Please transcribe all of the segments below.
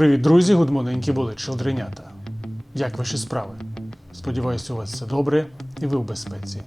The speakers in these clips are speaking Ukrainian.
Привіт, друзі, гудмоненькі були чолдренята. Як ваші справи? Сподіваюся, у вас все добре і ви в безпеці.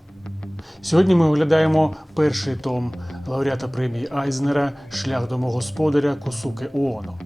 Сьогодні ми оглядаємо перший том лауреата премії Айзнера Шлях домогосподаря Косуки Уоно.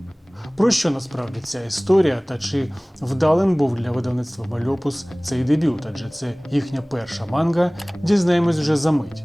Про що насправді ця історія та чи вдалим був для видавництва Мальопус цей дебют, адже це їхня перша манга, дізнаємось вже за мить.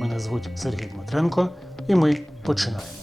Мене звуть Сергій Дмитренко, і ми починаємо.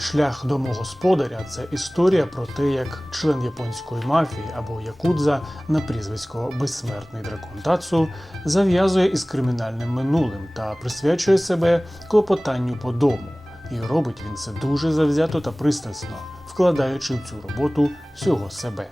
Шлях домогосподаря це історія про те, як член японської мафії або якудза на прізвисько Безсмертний дракон Тацу зав'язує із кримінальним минулим та присвячує себе клопотанню по дому. І робить він це дуже завзято та пристрасно, вкладаючи в цю роботу всього себе.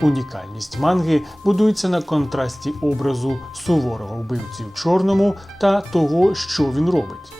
Унікальність манги будується на контрасті образу суворого вбивці в чорному та того, що він робить.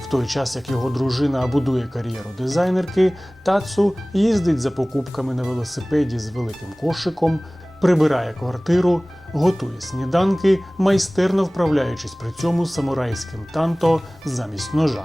В той час, як його дружина будує кар'єру дизайнерки, Тацу їздить за покупками на велосипеді з великим кошиком, прибирає квартиру, готує сніданки, майстерно вправляючись при цьому самурайським танто замість ножа.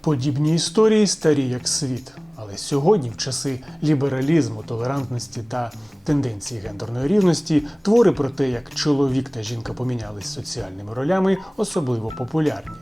Подібні історії старі як світ. Але сьогодні, в часи лібералізму, толерантності та тенденції гендерної рівності, твори про те, як чоловік та жінка помінялись соціальними ролями, особливо популярні.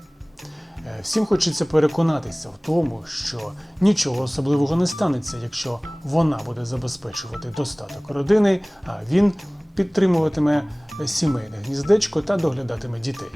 Е, Всім хочеться переконатися в тому, що нічого особливого не станеться, якщо вона буде забезпечувати достаток родини, а він підтримуватиме сімейне гніздечко та доглядатиме дітей.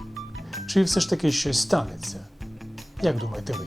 Чи все ж таки щось станеться? Як думаєте ви?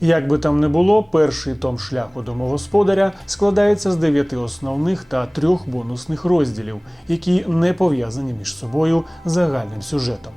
Як би там не було, перший том шляху домогосподаря складається з дев'яти основних та трьох бонусних розділів, які не пов'язані між собою загальним сюжетом.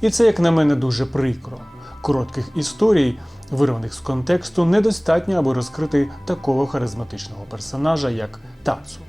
І це, як на мене, дуже прикро. Коротких історій, вирваних з контексту, недостатньо, аби розкрити такого харизматичного персонажа, як Тацу.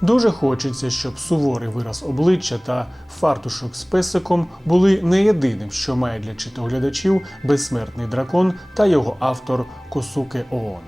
Дуже хочеться, щоб суворий вираз обличчя та фартушок з песиком були не єдиним, що має для читоглядачів безсмертний дракон та його автор Косуке Ооно.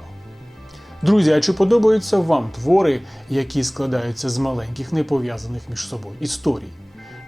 Друзі, а чи подобаються вам твори, які складаються з маленьких непов'язаних між собою історій?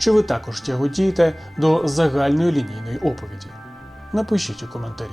Чи ви також тяготієте до загальної лінійної оповіді? Напишіть у коментарі.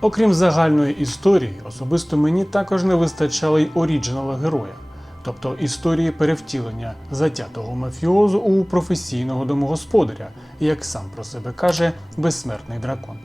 Окрім загальної історії, особисто мені також не вистачало й оріджинала героя, тобто історії перевтілення затятого мафіозу у професійного домогосподаря, як сам про себе каже безсмертний дракон.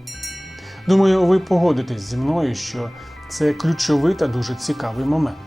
Думаю, ви погодитесь зі мною, що це ключовий та дуже цікавий момент.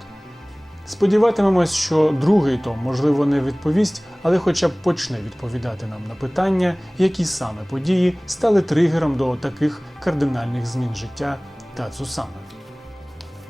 Сподіватимемось, що другий том, можливо, не відповість, але хоча б почне відповідати нам на питання, які саме події стали тригером до таких кардинальних змін життя та Цусами.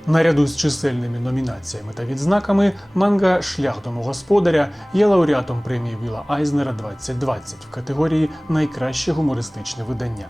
Наряду з чисельними номінаціями та відзнаками манга Шлях домогосподаря є лауреатом премії Віла Айзнера 2020 в категорії Найкраще гумористичне видання.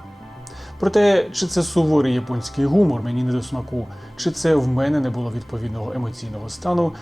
Проте, чи це суворий японський гумор мені не до смаку, чи це в мене не було відповідного емоційного стану,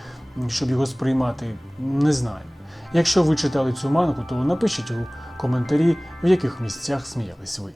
щоб його сприймати, не знаю. Якщо ви читали цю мангу, то напишіть у коментарі, в яких місцях сміялись ви.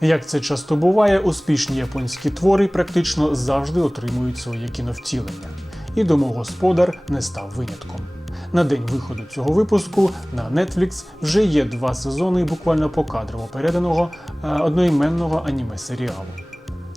Як це часто буває, успішні японські твори практично завжди отримують своє кіновтілення. І домогосподар не став винятком. На день виходу цього випуску на Netflix вже є два сезони буквально покадрово переданого е, одноіменного аніме-серіалу.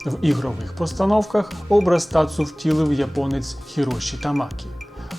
В ігрових постановках образ Тацу втілив японець Хіроші Тамакі.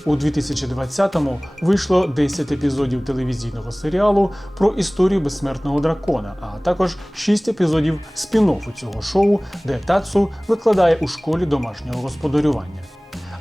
У 2020-му вийшло 10 епізодів телевізійного серіалу про історію безсмертного дракона, а також 6 епізодів спін-оффу цього шоу, де Тацу викладає у школі домашнього господарювання.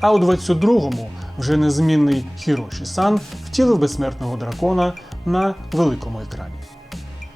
А у 22-му вже незмінний Хіроші Сан втілив безсмертного дракона на великому екрані.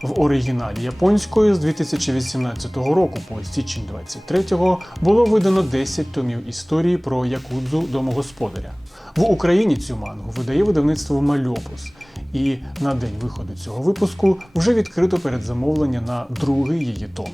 В оригіналі японською з 2018 року по січень 23-го було видано 10 томів історії про якудзу домогосподаря. В Україні цю мангу видає видавництво Мальопус, і на день виходу цього випуску вже відкрито передзамовлення на другий її том.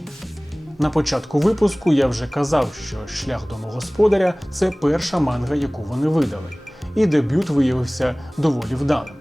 На початку випуску я вже казав, що шлях домогосподаря це перша манга, яку вони видали, і дебют виявився доволі вдалим.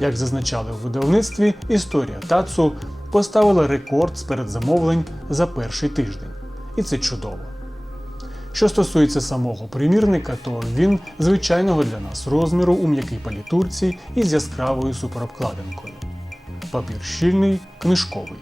Як зазначали у видавництві, історія Тацу поставила рекорд з передзамовлень за перший тиждень. І це чудово. Що стосується самого примірника, то він звичайного для нас розміру у м'якій палітурці із яскравою суперобкладинкою. Папір щільний, книжковий.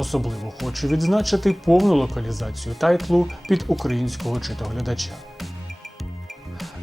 Особливо хочу відзначити повну локалізацію тайтлу під українського читоглядача.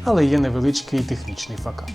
Але є невеличкий технічний факап.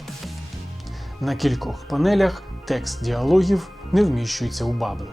На кількох панелях текст діалогів не вміщується у бабли.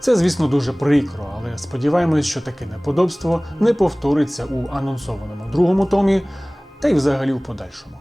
Це, звісно, дуже прикро, але сподіваємось, що таке неподобство не повториться у анонсованому другому томі та й взагалі в подальшому.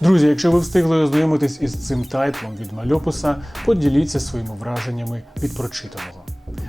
Друзі, якщо ви встигли ознайомитись із цим тайтлом від мальописа, поділіться своїми враженнями від прочитаного.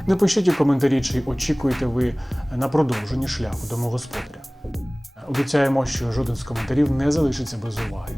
Напишіть у коментарі, чи очікуєте ви на продовження шляху домогосподаря. Обіцяємо, що жоден з коментарів не залишиться без уваги.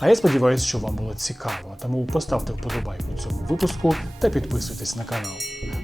А я сподіваюся, що вам було цікаво, тому поставте вподобайку цьому випуску та підписуйтесь на канал.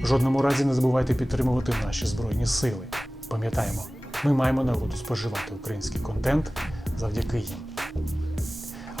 В жодному разі не забувайте підтримувати наші збройні сили. Пам'ятаємо, ми маємо нагоду споживати український контент завдяки їм.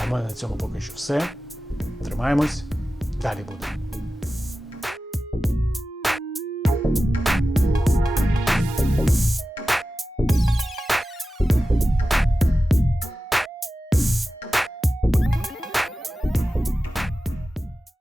А мене на цьому поки що все. Тримаємось, далі буде.